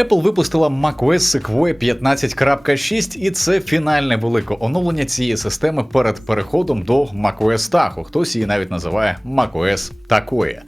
Apple випустила macOS Sequoia 15.6, і це фінальне велике оновлення цієї системи перед переходом до macOS Tahoe. Хтось її навіть називає macOS Takoya.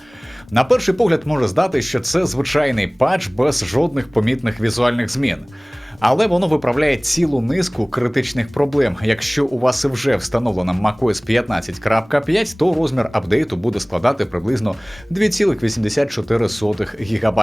На перший погляд може здати, що це звичайний патч без жодних помітних візуальних змін. Але воно виправляє цілу низку критичних проблем. Якщо у вас вже встановлена macOS 15.5, то розмір апдейту буде складати приблизно 2,84 ГБ.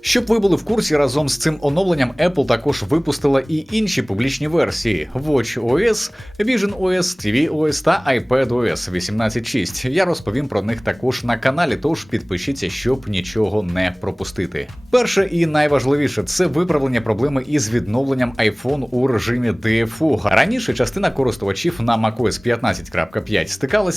Щоб ви були в курсі разом з цим оновленням, Apple також випустила і інші публічні версії: WatchOS, VisionOS, tvOS та iPadOS 18.6. Я розповім про них також на каналі, тож підпишіться, щоб нічого не пропустити. Перше і найважливіше це виправлення проблеми із відновленням iPhone у режимі DFU. Раніше частина користувачів на macOS 15.5 стикалась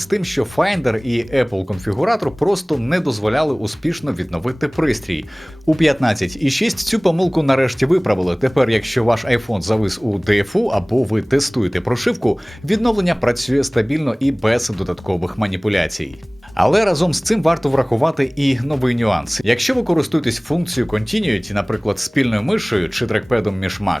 з тим, що Finder і Apple конфігуратор просто не дозволяли успішно відновити пристрій. У 15.6 цю помилку нарешті виправили. Тепер, якщо ваш iPhone завис у DFU або ви тестуєте прошивку, відновлення працює стабільно і без додаткових маніпуляцій. Але разом з цим варто врахувати і новий нюанс. Якщо ви користуєтесь функцією Continuity, наприклад, спільною мишею чи трекпедом між Mac,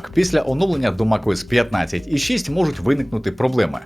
після оновлення до macOS 15 і 6 можуть виникнути проблеми.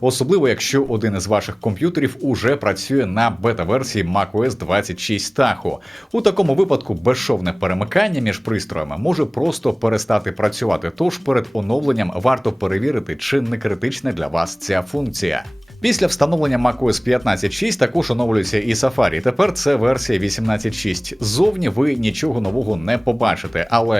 Особливо, якщо один із ваших комп'ютерів уже працює на бета-версії macOS 26 Tahoe. У такому випадку безшовне перемикання між пристроями може просто перестати працювати. Тож перед оновленням варто перевірити, чи не критична для вас ця функція. Після встановлення macOS 15.6 також оновлюється і Safari. Тепер це версія 18.6. Ззовні ви нічого нового не побачите, але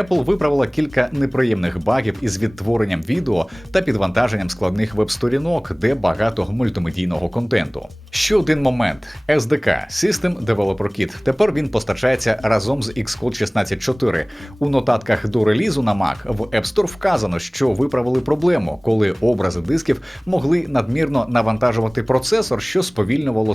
Apple виправила кілька неприємних багів із відтворенням відео та підвантаженням складних веб-сторінок, де багато мультимедійного контенту. Ще один момент: SDK System Developer Kit. Тепер він постачається разом з Xcode 16.4. У нотатках до релізу на Mac в App Store вказано, що виправили проблему, коли образи дисків могли надмірно навантажувати процесор, що сповільнювало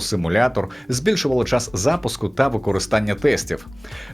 симулятор, збільшувало час запуску та використання тестів.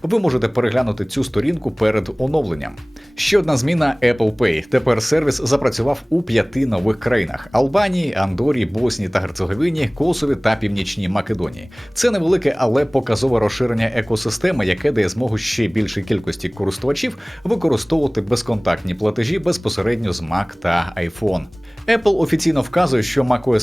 Ви можете переглянути цю сторінку перед оновленням. Ще одна зміна Apple Pay. Тепер сервіс запрацював у п'яти нових країнах: Албанії, Андорі, Боснії та Герцеговині, Косові та Північній Македонії. Це невелике, але показове розширення екосистеми, яке дає змогу ще більшій кількості користувачів використовувати безконтактні платежі безпосередньо з Mac та iPhone. Apple офіційно вказує, що macOS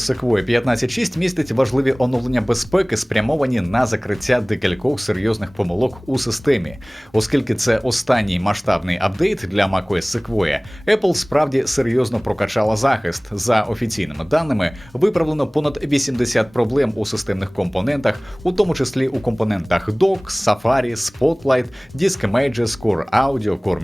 Sequoia 15.6 містить важливі оновлення безпеки, спрямовані на закриття декількох серйозних помилок у системі. Оскільки це останній масштабний апдейт для macOS Sequoia, Apple справді серйозно прокачала захист. За офіційними даними, виправлено понад 80 проблем у системних компонентах, у тому числі у компонентах Dock, Safari, Spotlight, Disk Images, Core Audio, Core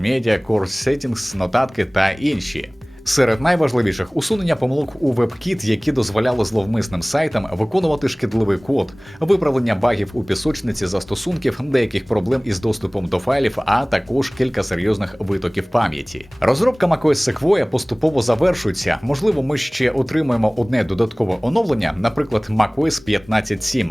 Media, Core Settings, нотатки та інші. Серед найважливіших усунення помилок у WebKit, які дозволяли зловмисним сайтам виконувати шкідливий код, виправлення багів у пісочниці застосунків, деяких проблем із доступом до файлів, а також кілька серйозних витоків пам'яті. Розробка macOS Sequoia поступово завершується. Можливо, ми ще отримаємо одне додаткове оновлення, наприклад, macOS 15.7,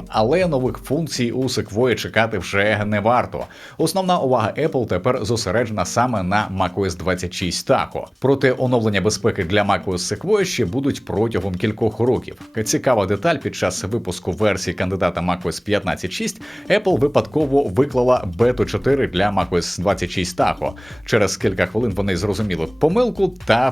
але нових функцій у Sequoia чекати вже не варто. Основна увага Apple тепер зосереджена саме на macOS 26 Tahoe. Проте оновлення безпеки для macOS Sequoia ще будуть протягом кількох років. Цікава деталь під час випуску версії кандидата macOS 15.6 Apple випадково виклала бету 4 для macOS 26 Tahoe. Через кілька хвилин вони зрозуміли помилку та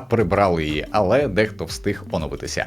прибрали її, але дехто встиг оновитися.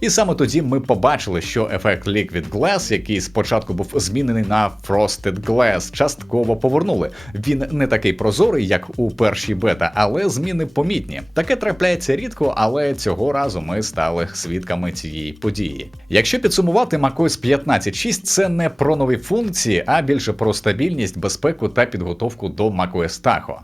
І саме тоді ми побачили, що ефект Liquid Glass, який спочатку був змінений на Frosted Glass, частково повернули. Він не такий прозорий, як у першій бета, але зміни помітні. Таке трапляється рідко, але цього разу ми стали свідками цієї події. Якщо підсумувати macOS 15.6, це не про нові функції, а більше про стабільність, безпеку та підготовку до macOS Tahoe.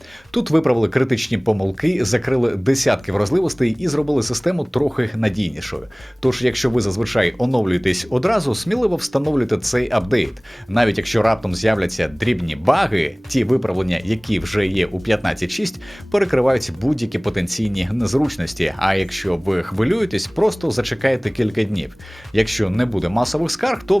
Тут виправили критичні помилки, закрили десятки вразливостей і зробили систему трохи надійнішою. Тож, якщо ви зазвичай оновлюєтесь одразу, сміливо встановлюйте цей апдейт. Навіть якщо раптом з'являться дрібні баги, ті виправлення, які вже є у 15.6, перекривають будь-які потенційні незручності. А якщо ви хвилюєтесь, просто зачекайте кілька днів. Якщо не буде масових скарг, то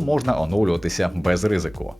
можна оновлюватися без ризику.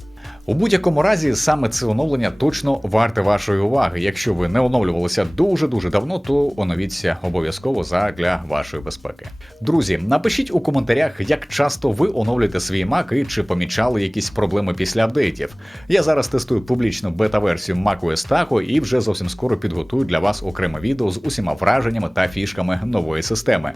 У будь-якому разі, саме це оновлення точно варте вашої уваги. Якщо ви не оновлювалися дуже дуже давно, то оновіться обов'язково задля вашої безпеки. Друзі, напишіть у коментарях, як часто ви оновлюєте свій Mac і чи помічали якісь проблеми після апдейтів. Я зараз тестую публічну бета-версію macOS Taco і вже зовсім скоро підготую для вас окреме відео з усіма враженнями та фішками нової системи.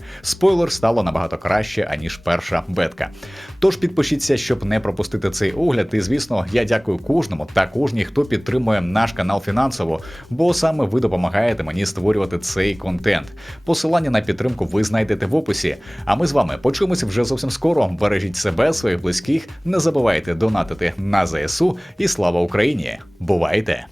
Спойлер стало набагато краще аніж перша бетка. Тож підпишіться, щоб не пропустити цей огляд. І звісно, я дякую кожному та кожній, хто підтримує наш канал фінансово, бо саме ви допомагаєте мені створювати цей контент. Посилання на підтримку ви знайдете в описі. А ми з вами почуємося вже зовсім скоро. Бережіть себе, своїх близьких, не забувайте донатити на ЗСУ і слава Україні! Бувайте!